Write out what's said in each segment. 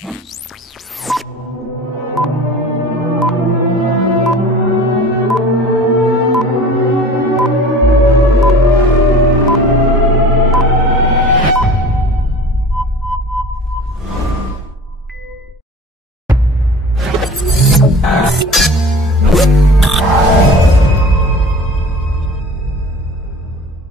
Jeez.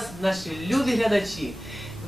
Вас, наші любі глядачі!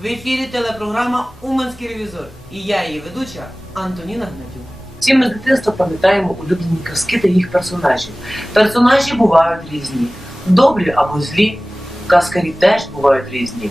В ефірі телепрограма Уманський ревізор. І я її ведуча Антоніна Гнатюк. Всі ми з дитинства пам'ятаємо улюблені казки та їх персонажів. Персонажі бувають різні, добрі або злі. Казкарі теж бувають різні.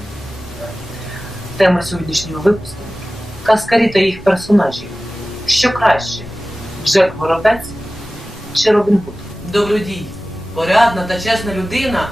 Тема сьогоднішнього випуску казкарі та їх персонажі. Що краще? Джек Горобець чи Робін Гуд? Добродій, порядна та чесна людина.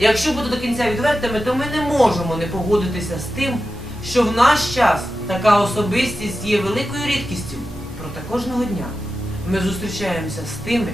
Якщо бути до кінця відвертими, то ми не можемо не погодитися з тим, що в наш час така особистість є великою рідкістю. Проте кожного дня ми зустрічаємося з тими,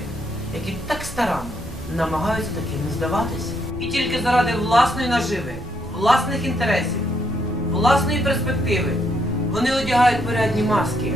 які так старанно намагаються такими здаватися. І тільки заради власної наживи, власних інтересів, власної перспективи вони одягають порядні маски,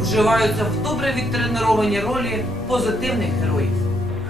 вживаються в добре відтреновані ролі позитивних героїв.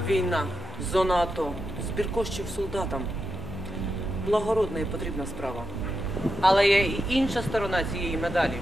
Війна, зона АТО, збір коштів солдатам. Благородна і потрібна справа. Але є і інша сторона цієї медалі.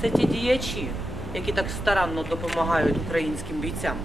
Це ті діячі, які так старанно допомагають українським бійцям.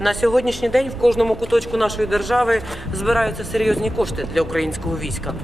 На сьогоднішній день в кожному куточку нашої держави збираються серйозні кошти для українського війська.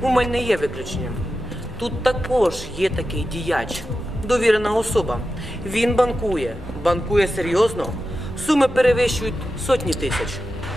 Умань не є виключенням. Тут також є такий діяч, довірена особа. Він банкує, банкує серйозно. Суми перевищують сотні тисяч.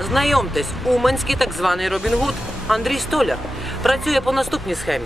Знайомтесь, уманський так званий Робін Гуд Андрій Столяр працює по наступній схемі.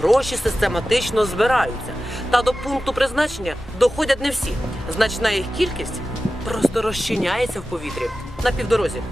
Гроші систематично збираються, та до пункту призначення доходять не всі. Значна їх кількість просто розчиняється в повітрі на півдорозі.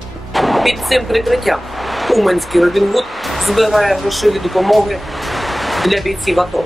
Під цим прикриттям Уманський Робін Гуд збирає грошові допомоги для бійців АТО.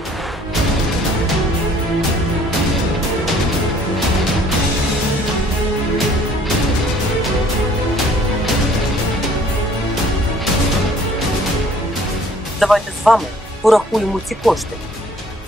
Давайте з вами порахуємо ці кошти.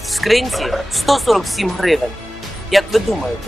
В скринці 147 гривень. Як ви думаєте,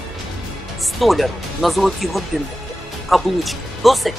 столяру на золоті годинники, каблучки досить?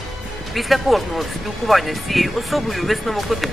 Після кожного спілкування з цією особою висновок один.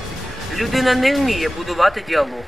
Людина не вміє будувати діалог.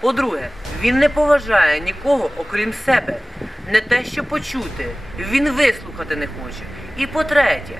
По-друге, він не поважає нікого, окрім себе. Не те, що почути, він вислухати не хоче. І по-третє,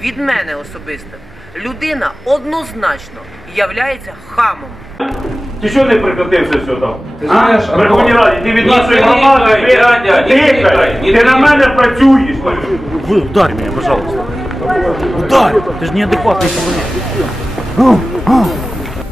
від мене особисто, людина однозначно являється хамом. Ти що не прикотився все там? Ти знаєш, а? Верховній Антон, Раді, ти від не нашої тикай, громади, ти, дядя, не тикай, тикай, не ти на тикай. мене працюєш. Вы ударь меня, пожалуйста. Ударь! Ты же неадекватный человек.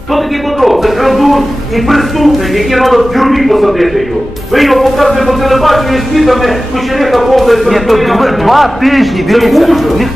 Хто такий Бодров? Це крадун і преступник, який треба в тюрмі посадити його. Ви його показуєте по телебаченню з світами, кучерика повзає Ні, то два, два тижні, Це дивіться. ужас.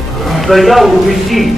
Заяву висіть.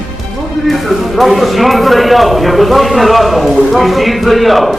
Ну, Висіть заяву. Я постійно раз говорю. Висіть заяву.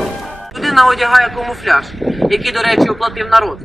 Людина одягає камуфляж, який, до речі, оплатив народ.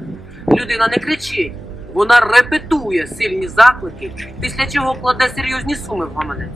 Людина не кричить, вона репетує сильні заклики, після чого кладе серйозні суми в гаманець.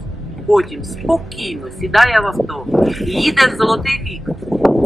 Потім спокійно сідає в авто їде в Золотий вік.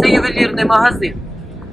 Це ювелірний магазин,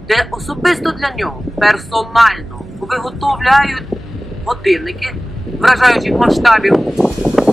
де особисто для нього персонально виготовляють годинники вражаючих масштабів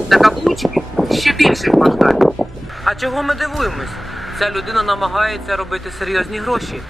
та каблучки ще більших масштабів. А чого ми дивуємось? Ця людина намагається робити серйозні гроші.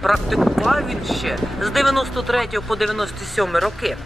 Практикував він ще з 93 по 97 роки.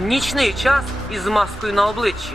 В нічний час із маскою на обличчі.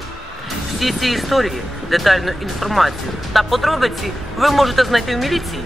Всі ці історії, детальну інформацію та подробиці ви можете знайти в міліції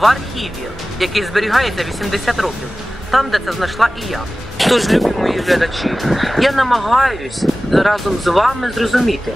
в архіві, який зберігається 80 років, там, де це знайшла і я. Тож, любі мої глядачі, я намагаюсь разом з вами зрозуміти,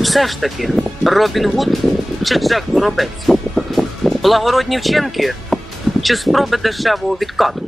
все ж таки, Робін Гуд чи Джек Воробець, благородні вчинки чи спроби дешевого відкату.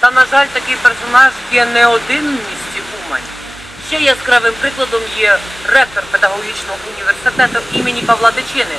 Та, на жаль, такий персонаж є не один в місті Умань. Ще яскравим прикладом є ректор педагогічного університету імені Павла Тичини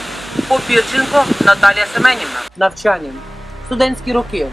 Попірченко Наталія Семенівна. Навчання, студентські роки,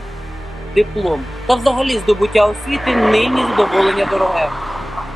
диплом та взагалі здобуття освіти нині задоволення дороге,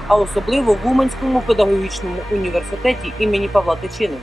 а особливо в Уманському педагогічному університеті імені Павла Тичини.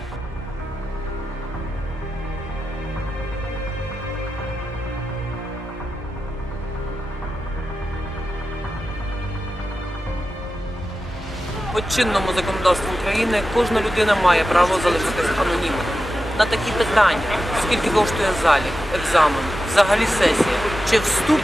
По чинному законодавству України кожна людина має право залишитись анонімною. На такі питання, скільки коштує залік, екзамен, взагалі сесія чи вступ,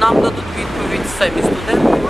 нам дадуть відповідь самі студенти.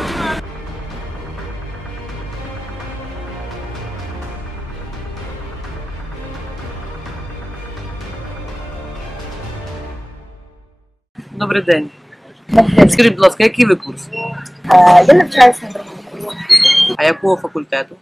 Добрий день. Скажіть, будь ласка, який ви курс? Е, Я навчаюся на другому курсі. А якого факультету?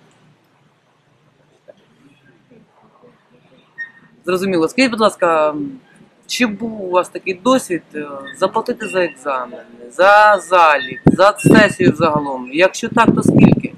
Зрозуміло. Скажіть, будь ласка, чи був у вас такий досвід е, заплатити за екзамени, за залік, за сесію загалом? Якщо так, то скільки?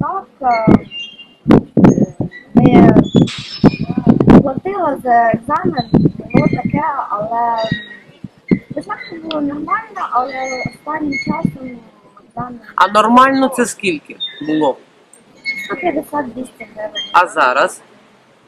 Так, е, ми платила за екзамен, було таке, але спочатку було нормально, але останнім часом екзамен А нормально це скільки було? 150-200 гривень, А зараз?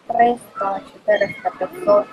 300, 400, 500.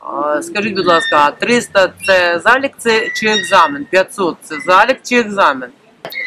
А, Скажіть, будь ласка, а 300 це залік це чи екзамен? 500 це залік чи екзамен?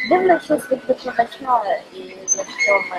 Дивлячись від викладача, і якщо ми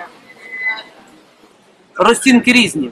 Розцінки різні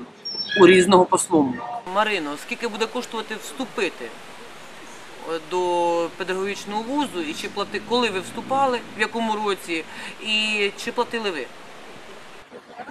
у різного послому. Марино, скільки буде коштувати вступити е, до педагогічного вузу і чи плати, коли ви вступали, в якому році, і чи платили ви?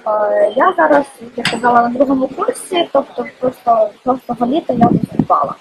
Е, Я зараз, як я казала, на другому курсі, тобто просто шостого літа я виступала.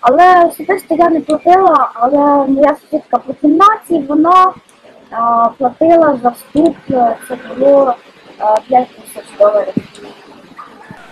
Але особисто я не платила, але моя сусідка по кімнаті, вона е, платила за вступ, е, це було е, 5 тисяч доларів.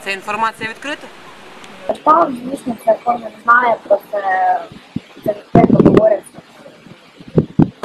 Ця інформація відкрита? Так, звісно, це кожен знає про це, це відкрито говориться.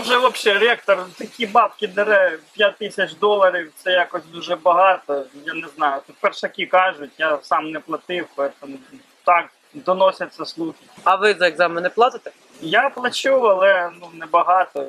Вже взагалі ректор такі бабки дере 5 тисяч доларів, це якось дуже багато. Я не знаю. Тут першаки кажуть, я сам не платив, тому так доносяться слухи. А ви за екзамен не платите? Я плачу, але ну небагато.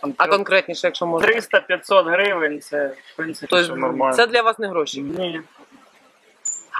Там А конкретніше, якщо можна? 300-500 гривень це в принципі Тобто що нормально. це для вас не гроші. Ні,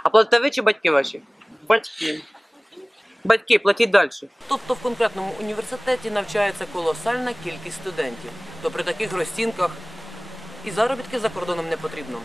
А платите ви чи батьки ваші? батьки. Батьки, платіть далі. Тобто в конкретному університеті навчається колосальна кількість студентів. То при таких розцінках і заробітки за кордоном не потрібно.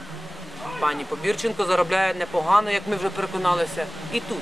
Пані Побірченко заробляє непогано, як ми вже переконалися, і тут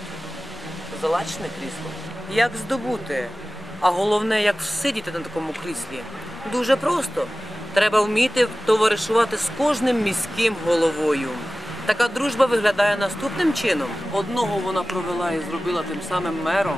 залачне крісло. Як здобути? А головне, як всидіти на такому кріслі? Дуже просто. Треба вміти товаришувати з кожним міським головою. Така дружба виглядає наступним чином. Одного вона провела і зробила тим самим мером.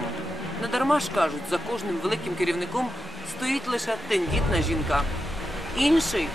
Не дарма ж кажуть, за кожним великим керівником стоїть лише тендітна жінка. Інший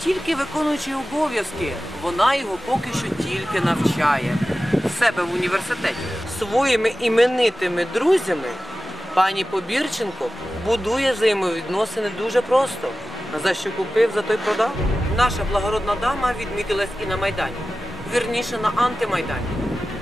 тільки виконуючи обов'язки, вона його поки що тільки навчає себе в університеті. Своїми іменитими друзями пані Побірченко будує взаємовідносини дуже просто. За що купив, за той продав. Наша благородна дама відмітилась і на Майдані, вірніше на антимайдані.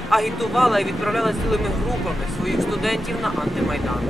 Агітувала і відправляла цілими групами своїх студентів на антимайдан.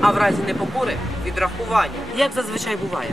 А в разі непокори відрахування, як зазвичай буває.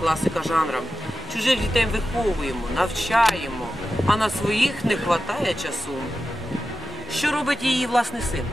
Класика жанра. Чужих дітей виховуємо, навчаємо, а на своїх не вистачає часу. Що робить її власний син?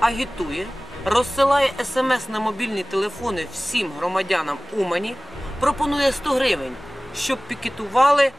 Агітує, розсилає смс на мобільні телефони всім громадянам Умані, пропонує 100 гривень, щоб пікетували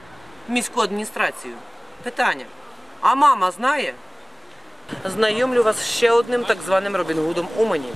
міську адміністрацію. Питання: а мама знає? Знайомлю вас ще одним так званим Робін Гудом Умані.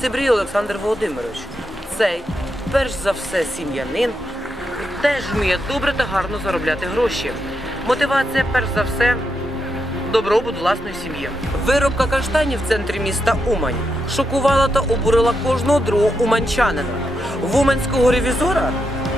Це Брій Олександр Володимирович. Цей, перш за все, сім'янин, теж вміє добре та гарно заробляти гроші. Мотивація, перш за все, добробут власної сім'ї. Виробка каштанів в центрі міста Умань шокувала та обурила кожного другого уманчанина. В уманського ревізора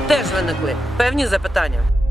теж виникли певні запитання.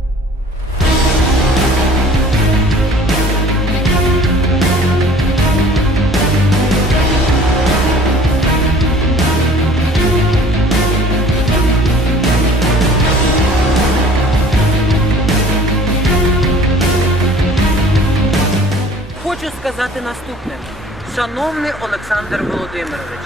Шановний Олександр Володимирович,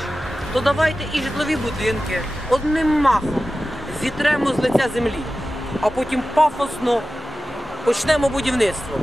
то давайте і житлові будинки одним махом зітремо з лиця землі, а потім пафосно почнемо будівництво.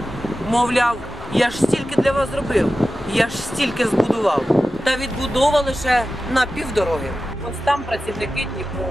Мовляв, я ж стільки для вас зробив, я ж стільки збудував. Та відбудова лише на півдороги. Ось там працівники Дніпро,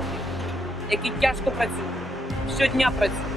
які тяжко працюють, щодня працюють,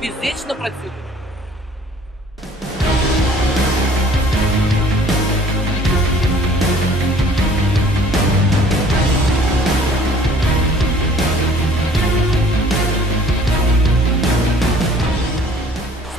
фізично працюють.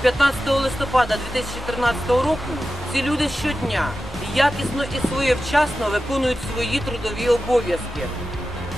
15 листопада 2014 року ці люди щодня якісно і своєвчасно виконують свої трудові обов'язки.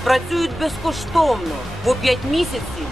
Працюють безкоштовно, бо 5 місяців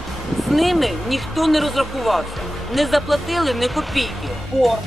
з ними ніхто не розрахувався, не заплатили ні копійки. Борг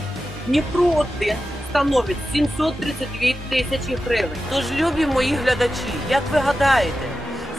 Дніпро 1 становить 732 тисячі гривень. Тож, любі мої глядачі, як ви гадаєте,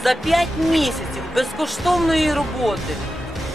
за 5 місяців безкоштовної роботи,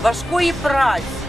важкої праці,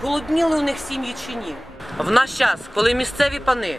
зголодніли у них сім'ї чи ні? В наш час, коли місцеві пани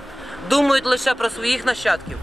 думають лише про своїх нащадків,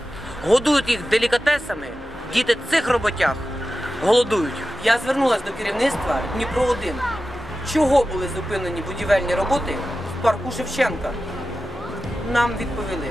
годують їх делікатесами, діти цих роботяг голодують. Я звернулася до керівництва Дніпро 1 Чого були зупинені будівельні роботи в парку Шевченка? Нам відповіли,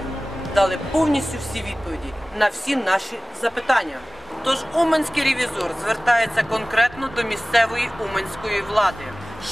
дали повністю всі відповіді на всі наші запитання. Тож Уманський ревізор звертається конкретно до місцевої уманської влади.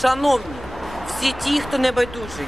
Шановні, всі ті, хто не байдужий,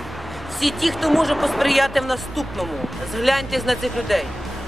всі ті, хто може посприяти в наступному, згляньтесь на цих людей,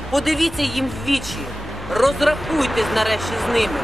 подивіться їм в вічі, розрахуйтесь нарешті з ними.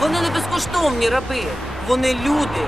Вони не безкоштовні раби, вони люди,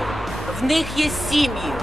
в них є сім'ї,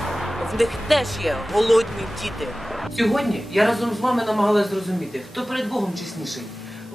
в них теж є голодні діти. Сьогодні я разом з вами намагалась зрозуміти, хто перед Богом чесніший.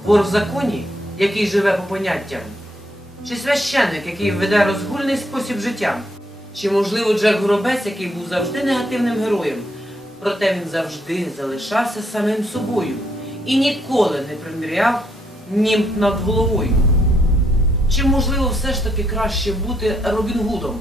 Вор в законі, який живе по поняттям, чи священник, який веде розгульний спосіб життя, чи, можливо, Джек Горобець, який був завжди негативним героєм, проте він завжди залишався самим собою і ніколи не приміряв німб над головою. Чи можливо все ж таки краще бути Робін Гудом?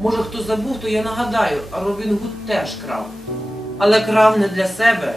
Може хто забув, то я нагадаю, Робін Гуд теж крав. Але крав не для себе,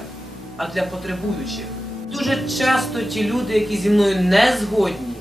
а для потребуючих. Дуже часто ті люди, які зі мною не згодні,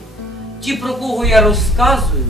ті, про кого я розказую,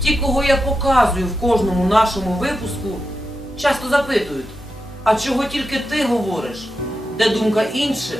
ті, кого я показую в кожному нашому випуску, часто запитують, а чого тільки ти говориш? Де думка інших?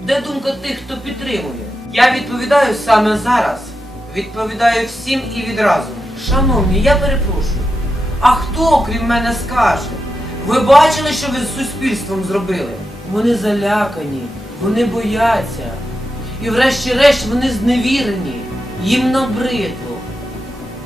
Де думка тих, хто підтримує? Я відповідаю саме зараз. Відповідаю всім і відразу. Шановні, я перепрошую. А хто, окрім мене, скаже? Ви бачили, що ви з суспільством зробили? Вони залякані, вони бояться. І врешті-решт вони зневірені, їм набридло.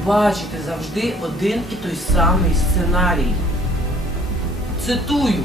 Бачите завжди один і той самий сценарій. Цитую,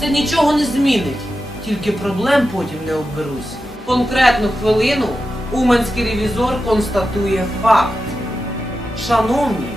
це нічого не змінить, тільки проблем потім не обберусь. Конкретну хвилину Уманський ревізор констатує факт. Шановні,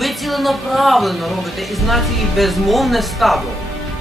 ви ціленаправлено робите із нації безмовне стадо,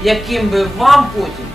яким би вам потім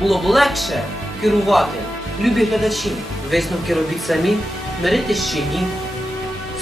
було б легше керувати. Любі глядачі, висновки робіть самі, миритесь чи ні.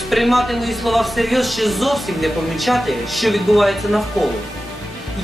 Сприймати мої слова всерйоз чи зовсім не помічати, що відбувається навколо.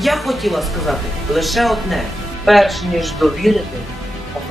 Я хотіла сказати лише одне: перш ніж довірити,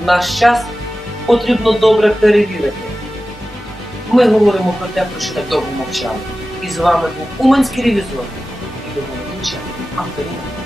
в наш час потрібно добре перевірити. Ми говоримо про те, про що так довго мовчали. І з вами був Уманський ревізор і його ведуча Антоніна.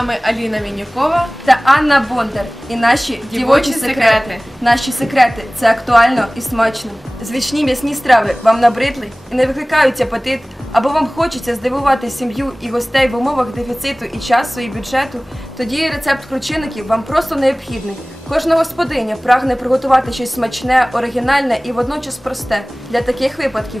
Вами Аліна Мінюкова. та Анна Бондар і наші дівочі секрети. Наші секрети це актуально і смачно. Звичні м'ясні страви вам набридли і не викликають апетит, або вам хочеться здивувати сім'ю і гостей в умовах дефіциту і часу, і бюджету. Тоді рецепт кручиників вам просто необхідний. Кожна господиня прагне приготувати щось смачне, оригінальне і водночас просте. Для таких випадків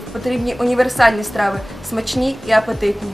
потрібні універсальні страви, смачні і апетитні.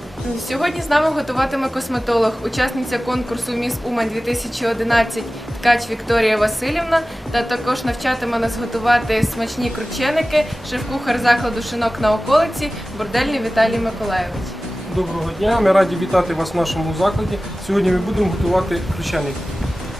Сьогодні з нами готуватиме косметолог, учасниця конкурсу Міс Умань 2011 ткач Вікторія Васильівна, та також навчатиме нас готувати смачні крученики, шеф-кухар закладу шинок на околиці, бордельний Віталій Миколаєвич. Доброго дня, ми раді вітати вас в нашому закладі. Сьогодні ми будемо готувати крученик.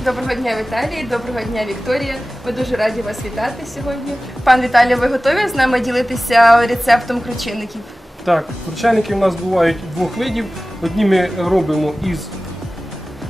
Доброго дня, Віталій. Доброго дня, Вікторія. Ми дуже раді вас вітати сьогодні. Пан Віталій, ви готові з нами ділитися рецептом кручинників? Так, крученики в нас бувають двох видів. Одні ми робимо із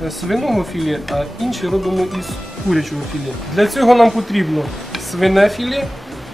е, свиного філе, а інші робимо із курячого філе. Для цього нам потрібно свине філе,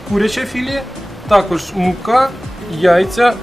куряче філе, також мука, яйця,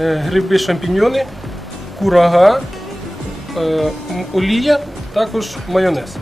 е, гриби, шампіньйони, курага, е, олія, також майонез.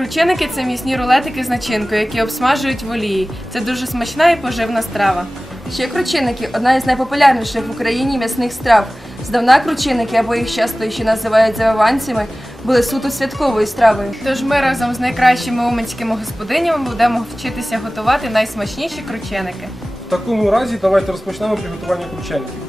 Крученики це м'ясні рулетики з начинкою, які обсмажують в олії. Це дуже смачна і поживна страва. Ще кручиники одна із найпопулярніших в Україні м'ясних страв. Здавна кручиники, або їх часто ще називають завиванцями, були суто святковою стравою. Тож ми разом з найкращими уманськими господинями будемо вчитися готувати найсмачніші крученики. В такому разі давайте розпочнемо приготування крученків.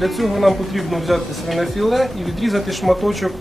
Для цього нам потрібно взяти свине філе і відрізати шматочок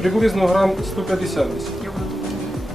приблизно грам 150 десь.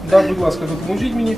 Да, будь ласка, допоможіть мені.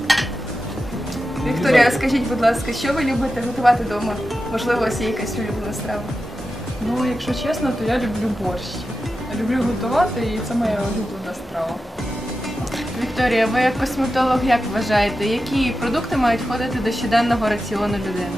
Вікторія, скажіть, будь ласка, що ви любите готувати вдома? Можливо, у вас є якась улюблена страва? Ну, якщо чесно, то я люблю борщ. Люблю готувати і це моя улюблена страва. Вікторія, ви як косметолог як вважаєте, які продукти мають входити до щоденного раціону людини?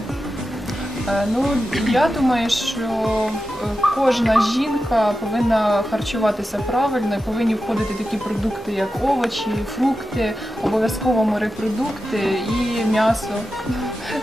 Е, Ну, я думаю, що е, кожна жінка повинна харчуватися правильно, повинні входити такі продукти, як овочі, фрукти, обов'язково морепродукти і м'ясо.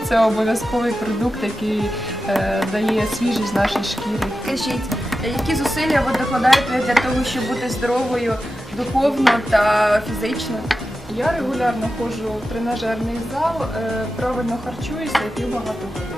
Це обов'язковий продукт, який е, дає свіжість нашій шкірі. Скажіть, які зусилля ви докладаєте для того, щоб бути здоровою духовно та фізично? Я регулярно ходжу в тренажерний зал, правильно харчуюся і п'ю багато води.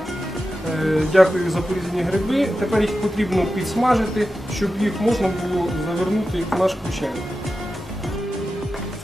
Е, Дякую за порізані гриби. Тепер їх потрібно підсмажити, щоб їх можна було завернути в наш крученик.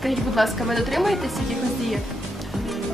Скажіть, будь ласка, ви дотримуєтесь якихось дієт?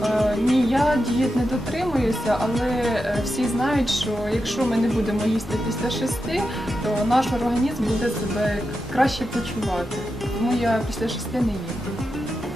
Е, Ні, я дієт не дотримуюся, але е, всі знають, що якщо ми не будемо їсти після шести, то наш організм буде себе краще почувати. Тому я після шести не їм.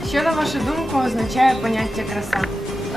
Що, на вашу думку, означає поняття краса?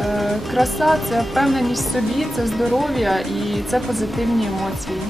Е, Краса це впевненість в собі, це здоров'я і це позитивні емоції.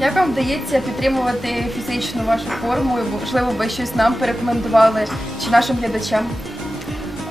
Як вам вдається підтримувати фізичну вашу форму? Можливо, ви щось нам порекомендували чи нашим глядачам?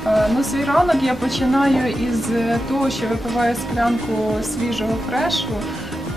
Е, Ну, свій ранок я починаю із того, що випиваю склянку свіжого фрешу.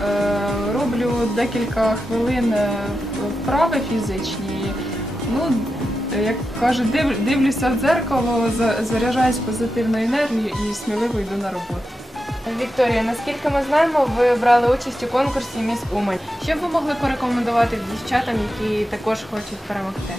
Е, Роблю декілька хвилин вправи фізичні. Ну, як кажуть, див- дивлюся в дзеркало, заряджаюсь позитивною енергією і сміливо йду на роботу. Вікторія, наскільки ми знаємо, ви брали участь у конкурсі Міс Умань. Що б ви могли порекомендувати дівчатам, які також хочуть перемогти?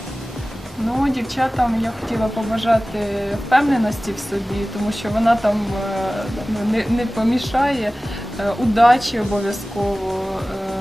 Ну, дівчатам я хотіла побажати впевненості в собі, тому що вона там е, ну, не, не помішає, е, удачі обов'язково, е,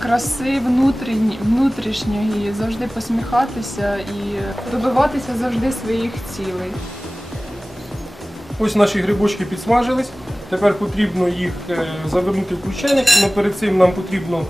краси внутрішньої, завжди посміхатися і добиватися завжди своїх цілей. Ось наші грибочки підсмажились. Тепер потрібно їх е, завернути в крученик, але перед цим нам потрібно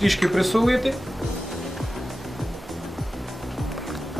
трішки присолити.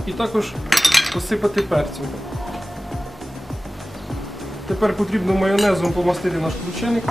І також посипати перцем. Тепер потрібно майонезом помастити наш крученик.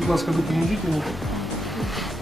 Будь ласка, допоможіть мені.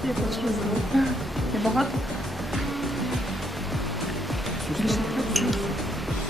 І багато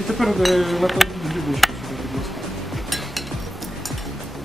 І тепер е, накладіть грибочки сюди, будь ласка.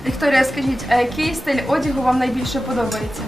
Вікторія, скажіть, а який стиль одягу вам найбільше подобається?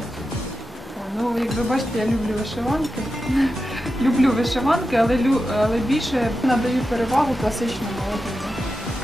Ну, як ви бачите, я люблю вишиванки. Люблю вишиванки, але, лю- але більше надаю перевагу класичному одягу.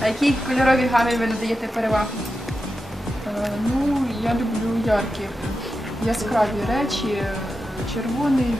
А якій кольоровій гамі ви надаєте перевагу? Е, Ну, я люблю яркі, яскраві речі, червоний,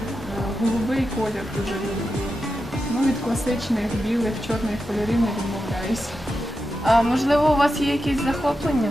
голубий колір дуже люблю. Ну, від класичних білих, чорних кольорів не відмовляюсь. А можливо, у вас є якісь захоплення?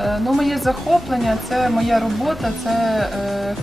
Е, Ну, моє захоплення це моя робота, це е,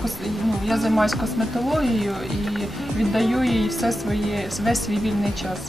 ну, я займаюся косметологією і віддаю їй все своє, весь свій вільний час.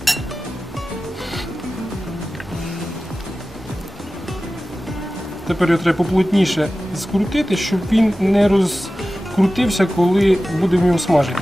Тепер його треба поплотніше скрутити, щоб він не розкрутився, коли будемо його смажити.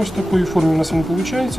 Ось такої форми у нас він виходить.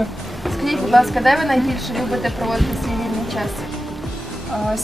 Скажіть, будь ласка, де ви найбільше любите проводити свій вільний час?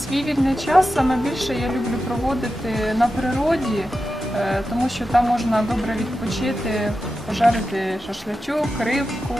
Свій вільний час саме більше я люблю проводити на природі, е, тому що там можна добре відпочити, пожарити шашлячок, рибку,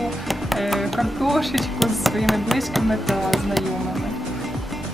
е, картошечку з своїми близькими та знайомими.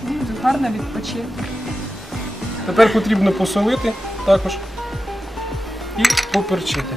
Ну, Гарно відпочити. Тепер потрібно посолити також і поперчити.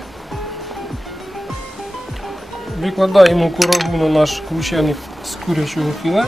Викладаємо корову на наш крученик з курячого філе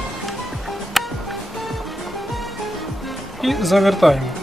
і завертаємо.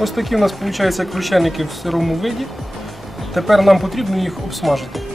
Ось такі у нас виходять крученики в сирому виді. Тепер нам потрібно їх обсмажити.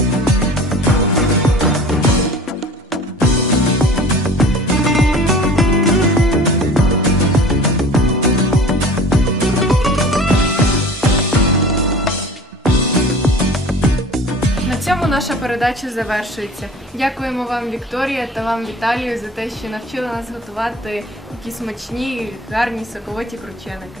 Передача завершується. Дякуємо вам, Вікторія, та вам, Віталію, за те, що навчили нас готувати такі смачні, гарні, соковиті крученики.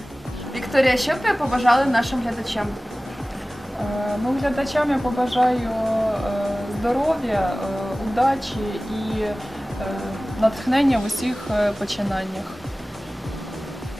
Вікторія, що б ви побажали нашим глядачам? Е, Ну, глядачам я побажаю е, здоров'я, е, удачі і натхнення в усіх починаннях.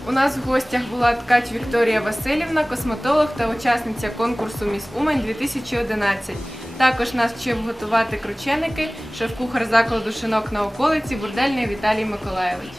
У нас в гостях була ткач Вікторія Васильівна, косметолог та учасниця конкурсу Міс Умань 2011. Також нас вчив готувати крученики, шеф-кухар закладу шинок на околиці, бурдельний Віталій Миколаєвич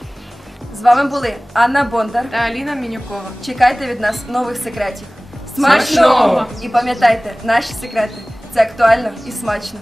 З вами були Анна Бондар. та Аліна Мінюкова. Чекайте від нас нових секретів. Смачного! І пам'ятайте, наші секрети це актуально і смачно.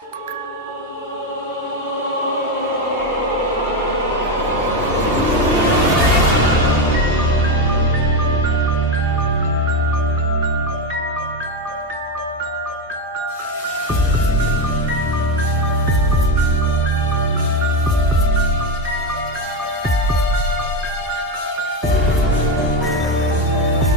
Bye.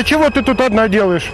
А чего ты тут одна делаешь?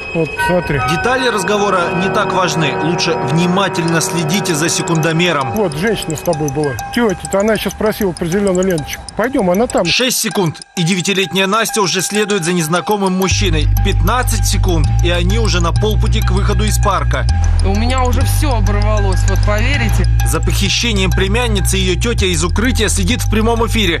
Вот, смотри. Детали разговора не так важны. Лучше внимательно следите за секундомером. Вот женщина с тобой была. Тетя-то, она сейчас просила про зеленую ленточку. Пойдем, она там. 6 секунд, и девятилетняя Настя уже следует за незнакомым мужчиной. 15 секунд, и они уже на полпути к выходу из парка. У меня уже все оборвалось, вот поверите. За похищением племянницы ее тетя из укрытия следит в прямом эфире.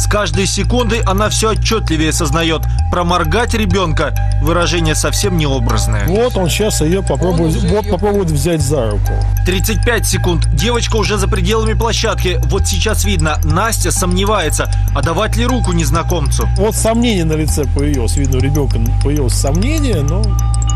С каждой секундой она все отчетливее сознает. Проморгать ребенка – выражение совсем необразное. Вот он сейчас ее попробует, вот попробует взять за руку. 35 секунд. Девочка уже за пределами площадки. Вот сейчас видно, Настя сомневается, а давать ли руку незнакомцу. Вот сомнение на лице появилось. Видно, у ребенка появилось сомнение, но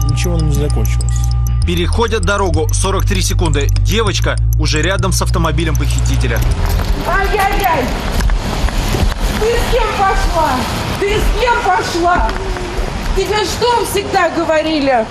ничего не закончилось. Переходят дорогу 43 секунды. Девочка уже рядом с автомобилем похитителя. Ай-яй-яй! Ты с кем пошла? Ты с кем пошла? Тебе что всегда говорили?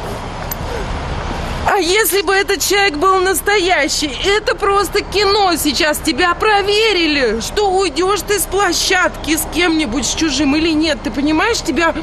А если бы этот человек был настоящий? Это просто кино сейчас. Тебя проверили, что уйдешь ты с площадки с кем-нибудь, с чужим или нет. Ты понимаешь, тебя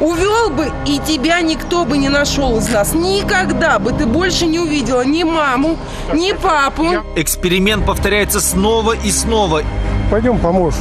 увел бы, и тебя никто бы не нашел из нас. Никогда бы ты больше не увидела ни маму, ни папу. Эксперимент повторяется снова и снова. Пойдем, поможешь.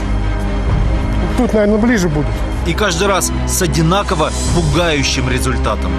Тут, наверное, ближе будет. И каждый раз с одинаково пугающим результатом.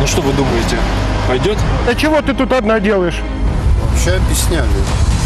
Ну что вы думаете, пойдет? А чего ты тут одна делаешь? Вообще объясняли,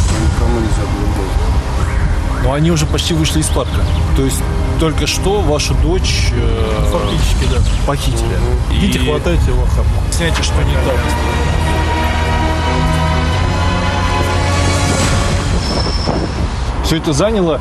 что никому нельзя было Но они уже почти вышли из парка. То есть только что вашу дочь э, Фактически, да. похитили. Идите, хватайте его охапку. Объясняйте, что не так. Все это заняло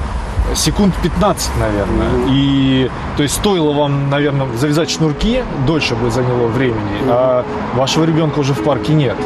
секунд 15, наверное. И то есть стоило вам, наверное, завязать шнурки, дольше бы заняло времени, а вашего ребенка уже в парке нет.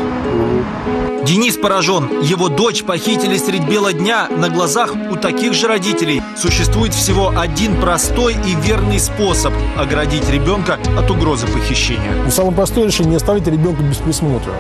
Денис поражен. Его дочь похитили средь бела дня на глазах у таких же родителей. Существует всего один простой и верный способ оградить ребенка от угрозы похищения. Ну, Самое простое решение – не оставить ребенка без присмотра.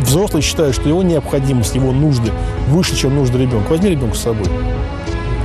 Взрослый считает, что его необходимость, его нужды выше, чем нужды ребенка. Возьми ребенка с собой.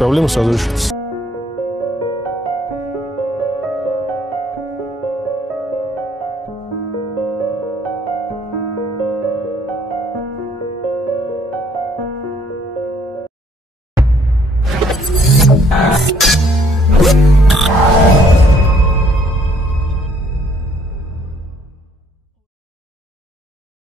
Проблема сразу решится.